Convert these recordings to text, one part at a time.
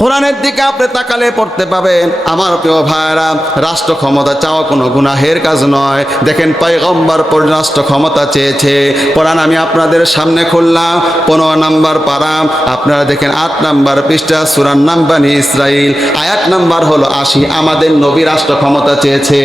কোরআনের দিকে আপনি তাকালে পড়তে পাবেন, আমার প্রিয় ভাইরা রাষ্ট্র ক্ষমতা চাওয়া কোনো গুনাহের কাজ নয়। দেখেন পয়গম্বর পর রাষ্ট্র ক্ষমতা চেয়েছে। কোরআন আমি আপনাদের সামনে খুললাম, পনেরো নাম্বার পারা। আপনারা দেখেন আট নাম্বার পৃষ্ঠা সুরান নাম্বানি ইসরাইল আয়াত নাম্বার হলো আশি। আমাদের নবী রাষ্ট্র ক্ষমতা চেয়েছে।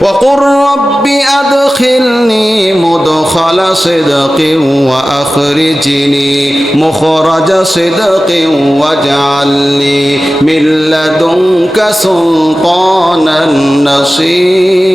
وقل رب أدخلني مدخل صدق وأخرجني مخرج صدق واجعل لي من لدنك سلطانا نصيرا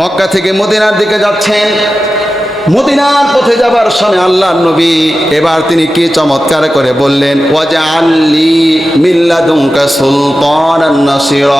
মক্কা থেকে মদিনার দিকে যাচ্ছেন মদিনার পথে যাবার সময় আল্লাহ নবী এবার তিনি কি চমৎকার করে বললেন ওয়াজা আল্লি মিল্লাদুঙ্কা সুলতান নাসির।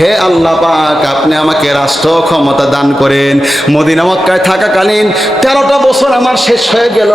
হে আল্লাহ পাক, আপনি আমাকে রাষ্ট্র ক্ষমতা দান করেন। মদিনা মক্কায় থাকাকালীন তেরোটা বছর আমার শেষ হয়ে গেল।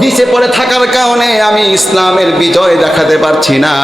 দিছে পরে থাকার কারণে আমি ইসলামের বিজয় দেখাতে পারছি না।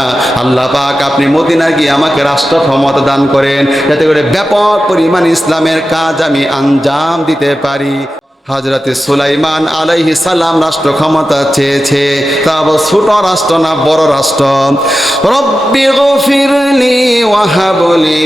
আল্লাহ পাক, আপনি মদিনা গিয়ে আমাকে রাষ্ট্র ক্ষমতা দান করেন। যাতে করে ব্যাপক পরিমাণ ইসলামের কাজ আমি আঞ্জাম দিতে পারি। হজরতে সুলাইমান আলাইহি সালাম রাষ্ট্র ক্ষমতা চেয়েছে। তা ছোট রাষ্ট্র না বড় রাষ্ট্র? রব্বি গফিরলি ওয়াহাবলি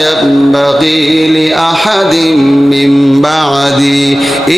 ইয়াবগি লি আহাদিম মিন বাদি।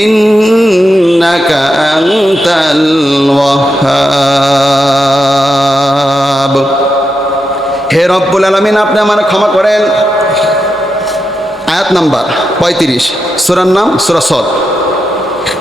ইন্নাকা আনতাল ওয়াহ্হাব হে রব্বুল আলামিন, আপনি আমার ক্ষমা করেন। আয়াত নাম্বার পঁয়ত্রিশ। সুরার নাম সুরাসদ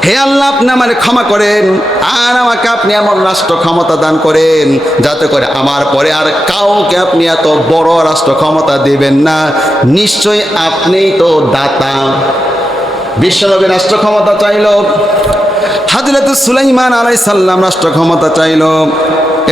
হে আল্লাহ, আপনি আমার ক্ষমা করেন আর আমাকে আপনি এমন রাষ্ট্র ক্ষমতা দান করেন যাতে করে আমার পরে আর কাউকে আপনি এত বড় রাষ্ট্র ক্ষমতা দেবেন না। নিশ্চয়ই আপনিই তো দাতা। বিশ্বনবী রাষ্ট্র ক্ষমতা চাইল হাজরত সুলাইমান আলাই সাল্লাম রাষ্ট্র ক্ষমতা চাইল।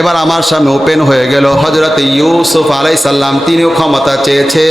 এবার আমার সামনে ওপেন হয়ে গেল হজরত ইউসুফ আলাই সাল্লাম তিনিও ক্ষমতা চেয়েছে।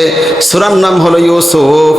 সুরার নাম হলো ইউসুফ।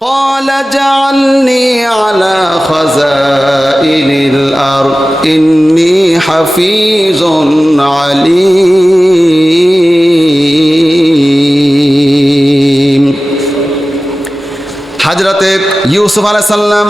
قال اجعلني على خزائن الأرض إني حفيظ عليم হাজরতে ইউসুফ আলাই সাল্লাম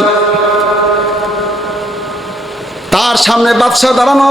তার সামনে বাদশাহ দাঁড়ানো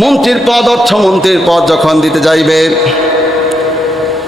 মন্ত্রীর পদ অর্থমন্ত্রীর পদ যখন দিতে যাইবে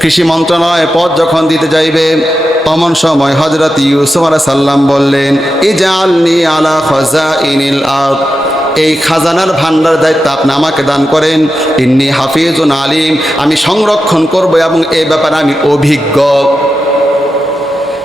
কৃষি মন্ত্রণালয়ের পদ যখন দিতে যাইবে অমন সময় হজরত ইউসুফ আলাহ সাল্লাম বললেন ইজালনি আলা খজা ইনিল আর্থ এই খাজানার ভান্ডার দায়িত্ব আপনি আমাকে দান করেন। ইন্নি হাফিজুন আলিম, আমি সংরক্ষণ করব এবং এই ব্যাপারে আমি অভিজ্ঞ।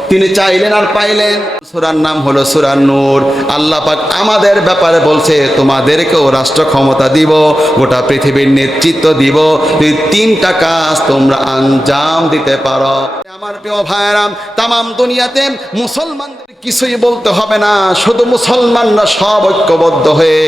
তিনি চাইলেন আর পাইলেন। সুরার নাম হলো সুরার নূর। আল্লাহ পাক আমাদের ব্যাপারে বলছে, তোমাদেরকেও রাষ্ট্র ক্ষমতা দিব, গোটা পৃথিবীর নেতৃত্ব দিব। যদি তিনটা কাজ তোমরা আঞ্জাম দিতে পারো। আমার প্রিয় ভাইরাম তামাম দুনিয়াতে মুসলমানদের কিছুই বলতে হবে না, শুধু মুসলমানরা সব ঐক্যবদ্ধ হয়ে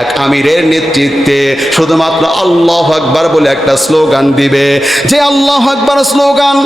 এক আমিরের নেতৃত্বে শুধুমাত্র আল্লাহ আকবার বলে একটা স্লোগান দিবে। যে আল্লাহ আকবার স্লোগান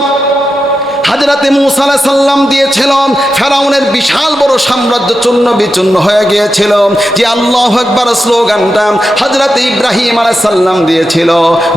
হাজরাতে মুসা আলাইহিস সাল্লাম দিয়েছিল, ফেরাউনের বিশাল বড় সাম্রাজ্য চূর্ণ বিচূর্ণ হয়ে গিয়েছিল। যে আল্লাহ আকবার স্লোগানটা হাজরাতে ইব্রাহিম আলাইহিস সাল্লাম দিয়েছিল,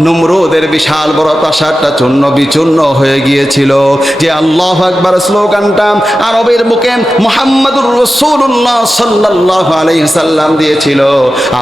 নমরুদের বিশাল বড় প্রাসাদটা চূর্ণ বিচূর্ণ হয়ে গিয়েছিল। যে আল্লাহ আকবার স্লোগানটা আরবের বুকে মোহাম্মদুর রসুল্লাহ সাল্লাল্লাহু আলাইহি সাল্লাম দিয়েছিল।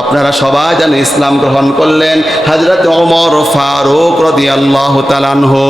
আপনারা সবাই জানেন ইসলাম গ্রহণ করলেন হাজরত ওমর ফারুক রাদিয়াল্লাহু তাআলা আনহু।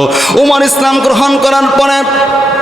উমর ইসলাম গ্রহণ করার পরে করে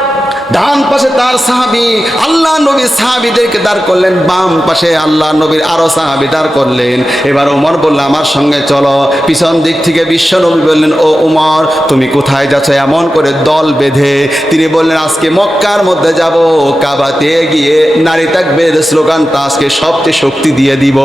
ডান পাশে তার সাহাবি, আল্লাহ নবী সাহাবিদেরকে দাঁড় করলেন, বাম পাশে আল্লাহ নবীর আরও সাহাবি দাঁড় করলেন। এবার উমর বলল, আমার সঙ্গে চলো। পিছন দিক থেকে বিশ্ব নবী বললেন, ও উমর, তুমি কোথায় যাচ্ছ? এমন করে দল বেঁধে তিনি বললেন, আজকে মক্কার মধ্যে যাব। কাবাতে গিয়ে নারী থাকবে স্লোগানটা আজকে সবচেয়ে শক্তি দিয়ে দিব।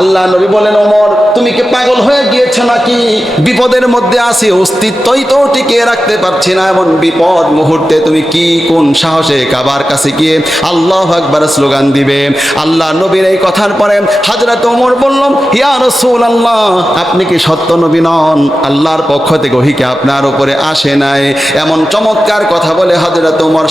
আল্লাহ নবী বলেন ওমর, তুমি কি পাগল হয়ে গিয়েছো নাকি? বিপদের মধ্যে আছি, অস্তিত্বই তো টিকিয়ে রাখতে পারছি না। এমন বিপদ মুহূর্তে তুমি কি কোন সাহসে কাবার কাছে গিয়ে আল্লাহ আকবার স্লোগান দিবে। আল্লাহ নবীর এই কথার পরে হাজরত ওমর বলল, ইয়া রসুল আল্লাহ আপনি কি সত্য নবী নন? আল্লাহর পক্ষ থেকে ওহিকে আপনার উপরে আসে নাই? এমন চমৎকার কথা বলে হজরত ওমর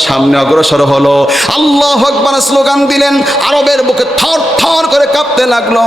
সামনে অগ্রসর হলো। আল্লাহ আকবার স্লোগান দিলেন, আরবের বুকে থর থর করে কাঁপতে লাগল।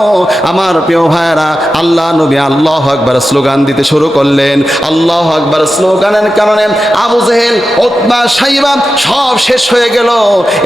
আমার প্রিয় ভাইয়েরা, আল্লাহ নবী আল্লাহ আকবার স্লোগান দিতে শুরু করলেন। আল্লাহ আকবার স্লোগানের কারণে আবু জেহেল ওতবা সাইবা সব শেষ হয়ে গেল।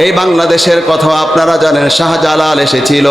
এই বাংলাদেশের কথা আপনারা জানেন, শাহজালাল এসেছিল।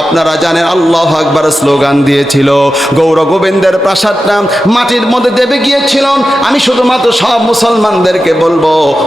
আপনারা জানেন, আল্লাহ আকবার স্লোগান দিয়েছিল। গৌর গোবিন্দের প্রাসাদটা মাটির মধ্যে দেবে গিয়েছিল আমি শুধুমাত্র সব মুসলমানদেরকে বলব,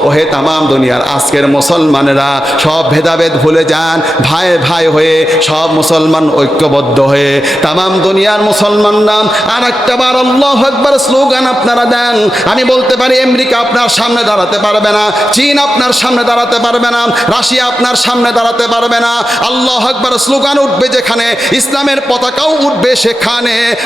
ওহে তামাম দুনিয়ার আজকের মুসলমানেরা, সব ভেদাভেদ ভুলে যান, ভাই ভাই হয়ে সব মুসলমান ঐক্যবদ্ধ হয়ে, তামাম দুনিয়ার মুসলমান নাম আর একটা বার আল্লাহ একবার স্লোগান আপনারা দেন। আমি বলতে পারি, আমেরিকা আপনার সামনে দাঁড়াতে পারবে না, চীন আপনার সামনে দাঁড়াতে পারবে না, রাশিয়া আপনার সামনে দাঁড়াতে পারবে না। আল্লাহ একবার স্লোগান উঠবে যেখানে, ইসলামের পতাকাও উঠবে সেখানে।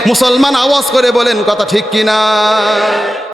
মুসলমান আওয়াজ করে বলেন, কথা ঠিক কিনা?